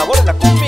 sabor en la cumbia.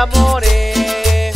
enamoré.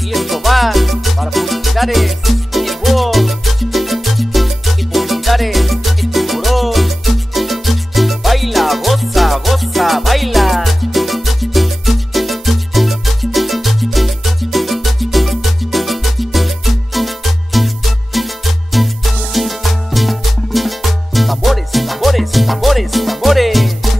Y esto va para publicidades.